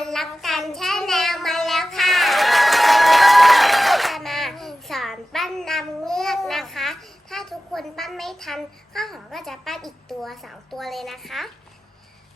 กันรักกันแช่แนวมาแล้วค่ะจะมาสอนปั้นน้ำเงือกนะคะ ถ้าทุกคนปั้นไม่ทันข้าวหอมก็จะปั้นอีกตัวสองตัวเลยนะคะ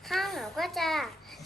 ข้าวหอมก็จะ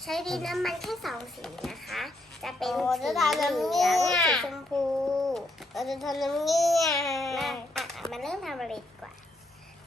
ใช้ดินน้ำมันแค่สองสีนะคะ จะเป็นสีเหทำน้ำเงืลือกงสีชมพูเราจะทำน้ำเงี้ยมาอะมาเริ่มทำอะไรดีกว่า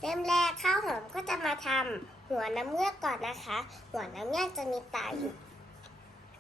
เริ่มแรกข้าวหอมก็จะมาทำหัวน้ำเงือกก่อนนะคะ หัวน้ำเงือกจะมีตาอยู่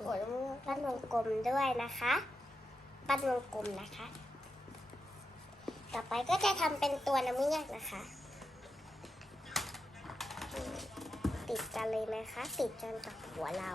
หัวน้ำเงือกปั้นวงกลมด้วยนะคะปั้นวงกลมนะคะ ต่อไปก็จะทำเป็นตัวน้ำเงือกนะคะ ติดกันเลยนะคะ ติดจนกับหัวเรา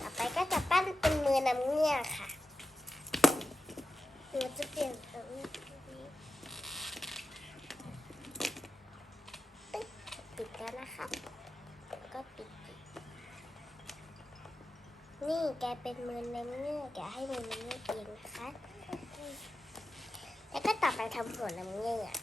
ต่อไปก็จะปั้นเป็นมือน้ำเงือกค่ะเราจะเปลี่ยนตรงนี้ตึ๊กปิดแล้วนะคะ ก็ปิดปิด นี่แกเป็นมือน้ำเงือกแกให้มือน้ำเงือกเองนะคะ แล้วก็ต่อไปทำหัวน้ำเงือก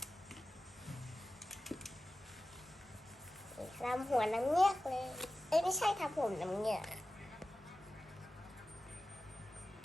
ทำหัวน้ำเงือกเลยเอ้ยไม่ใช่ทำผมน้ำเงือก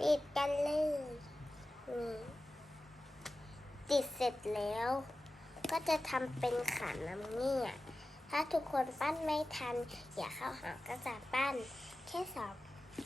ติดกันเลยนี่ติดเสร็จแล้ว ก็จะทำเป็นขาน้ำเงี้ยกถ้าทุกคนปั้นไม่ทัน อย่าเข้าหาก็จะปั้นแค่สอง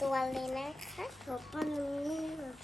ตัวเลยนะคะขอปั้นน้ำเงี้ย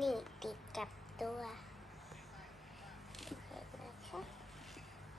นี่ติดกับตัวเห็นนะคะ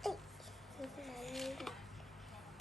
เอ้ย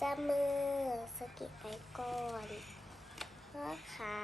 จะมือสะกิดไปก่อนแล้วขา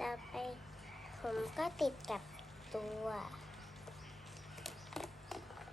ต่อไปผมก็ติดกับตัว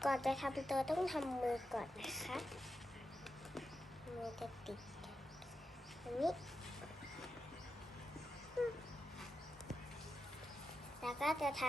ก่อนจะทำตัวต้องทำมือก่อนนะคะ มือจะติดอันนี้ แล้วก็จะท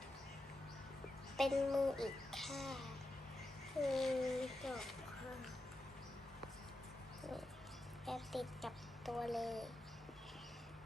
ำเป็นมืออีกข้างอืมจบค่ะจะติดกับตัวเลย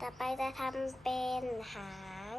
ต่อไปจะทำเป็นหาง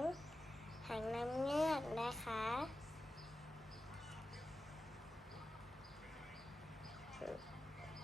หางน้ำเงือกนะคะ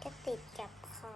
ก็ติดกับคอ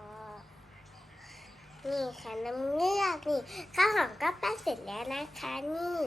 นี่ค่ะน้ำเงือกนี่ข้าวหอมก็แป้งเสร็จแล้วนะคะนี่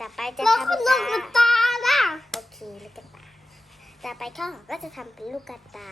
ต่อไปจะแล้วทำคุณลูกกระตาล่ะโอเคลูกกระตาต่อไปข้าวหอมก็จะทำเป็นลูกกระตา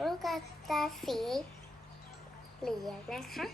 ลูกกระตาสีเหลืองนะคะ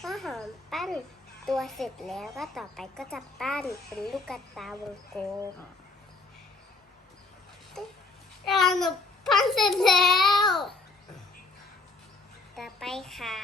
ข้าวหอมปั้น ตัวเสร็จแล้วก็ต่อไปก็จะปั้นเป็นลูกกระตาวงกลมอ่าหนูปั้นเสร็จแล้ว ต่อไปขา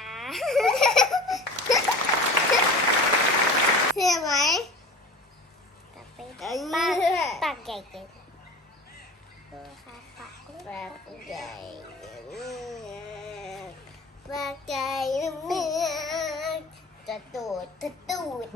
เสียไหมต่อไปเอ้ยปากเมื่อปากใหญ่เกินดูค่ะปากเล็กปากใหญ่เมื่อปากใหญ่เมื่อจะตูดจะตูด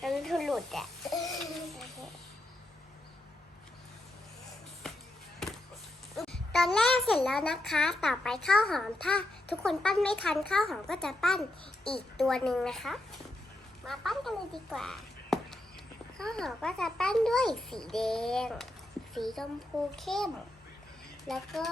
มันทุหลุดอะตอนแรกเสร็จแล้วนะคะ ต่อไปข้าวหอมถ้า ทุกคนปั้นไม่ทันข้าวหอมก็จะปั้นอีกตัวหนึ่งนะคะ มาปั้นกันเลยดีกว่า ข้าวหอมก็จะปั้นด้วยสีแดง สีชมพูเข้ม แล้วก็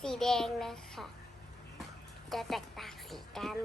สีแดงนะคะ จะแตกต่างสีกัน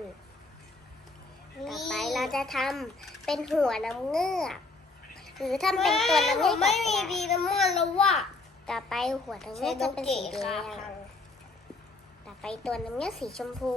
ต่อไปเราจะทำเป็นหัวน้ำเงือกหรือทำเป็นตัวน้ำเงือกไม่ก็มีด้ดีน้ำมันแล้วว่ะต่อไปหัวน้ำเงือกจะเป็นสีแดงต่อไปตัวน้ำเงี้ยสีชมพู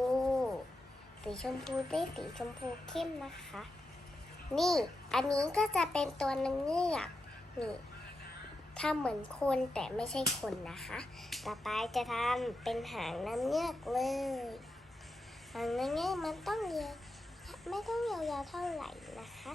สีชมพูได้สีชมพูเข้มนะคะ นี่อันนี้ก็จะเป็นตัวน้ำเงือกนี่ทำเหมือนคนแต่ไม่ใช่คนนะคะ ต่อไปจะทำเป็นหางน้ำเงือกเลย ไม่ต้องยาวๆเท่าไหร่นะคะ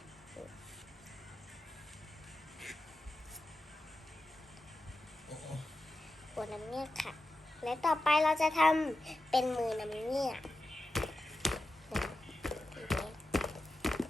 หัวน้ำเงือกค่ะ และต่อไปเราจะทำเป็นมือน้ำเงี้ย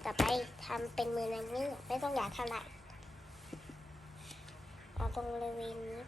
ต่อไปทำเป็นมือน้ำเงี้ยไม่ต้องยาวเท่าไหร่เอาตรงบริเวณนี้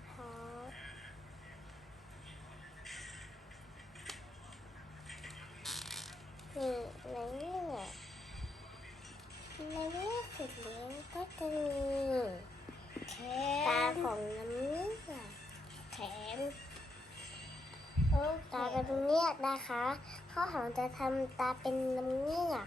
นะคะข้าวหอมจะทำตาเป็นน้ำเงือก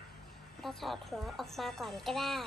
เราถอดหัวออกมาก่อนก็ได้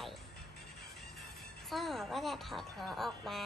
ข้าวหอมก็จะถอดหัวออกมา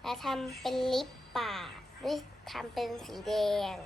แล้วทำเป็นลิปปากหรือทำเป็นสีแดง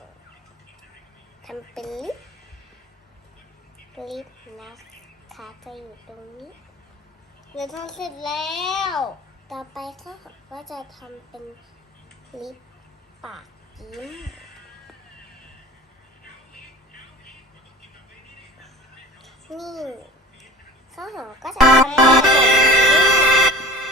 ทำเป็นลิปลิปนะคะจะอยู่ตรงนี้เดี๋ยวทำเสร็จแล้ว ต่อไปข้าวหอมก็จะทำเป็นลิปปากยิ้ม นี่ข้าวหอมก็จะทำเป็นผม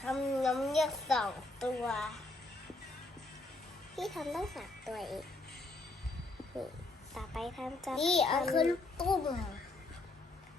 ทำน้ำเยือกสองตัว ที่ทำต้องสามตัวเองนี่ต่อไปทำจะนี่เอาขึ้นตุ้ม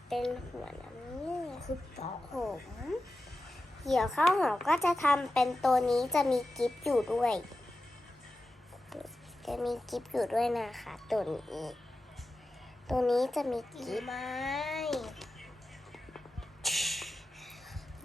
เป็นหัวน้ำเงือกคือต่อผมเหี่ยวข้าวหอมก็จะทำเป็นตัวนี้จะมีกิฟต์อยู่ด้วย จะมีกิฟต์อยู่ด้วยนะคะตัวนี้ ตัวนี้จะมีกิ่งกิฟต์ไม้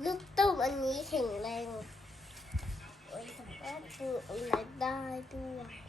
ลูกตุ้มอันนี้แข็งแรงโอ้ยสามารถดูอะไรได้ด้วย